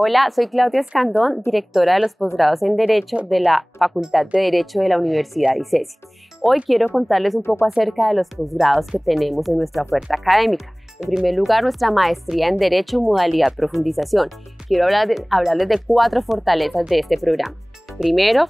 Hola, soy Claudia Escandón, directora de los posgrados en Derecho de la Facultad de Derecho de la Universidad ICESI. Hoy quiero contarles un poco acerca de los posgrados que tenemos en nuestra oferta académica. En primer lugar, nuestra maestría en Derecho modalidad profundización. Quiero hablarles de cuatro fortalezas de este programa. Primero,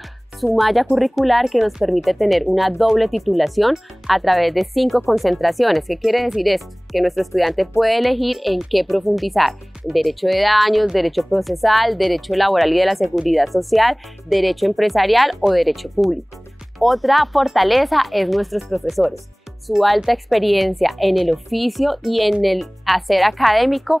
su malla curricular que nos permite tener una doble titulación a través de cinco concentraciones. ¿Qué quiere decir esto? Que nuestro estudiante puede elegir en qué profundizar. Derecho de daños, derecho procesal, derecho laboral y de la seguridad social, derecho empresarial o derecho público. Otra fortaleza es nuestros profesores. Su alta experiencia en el oficio y en el hacer académico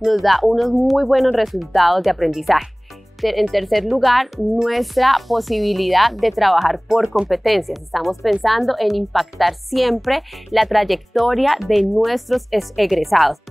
nos da unos muy buenos resultados de aprendizaje en tercer lugar, nuestra posibilidad de trabajar por competencias. Estamos pensando en impactar siempre la trayectoria de nuestros egresados.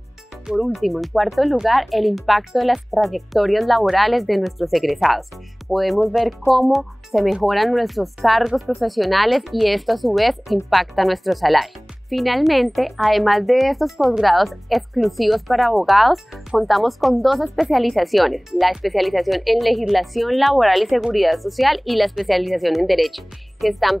Por último, en cuarto lugar, el impacto de las trayectorias laborales de nuestros egresados. Podemos ver cómo se mejoran nuestros cargos profesionales y esto a su vez impacta nuestro salario. Finalmente, además de estos posgrados exclusivos para abogados, contamos con dos especializaciones, la especialización en legislación laboral y seguridad social y la especialización en derecho, que están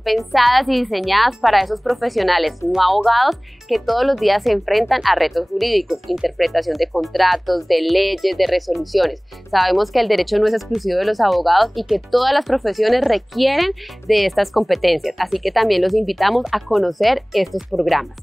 pensadas y diseñadas para esos profesionales no abogados que todos los días se enfrentan a retos jurídicos, interpretación de contratos, de leyes, de resoluciones. Sabemos que el derecho no es exclusivo de los abogados y que todas las profesiones requieren de estas competencias, así que también los invitamos a conocer estos programas.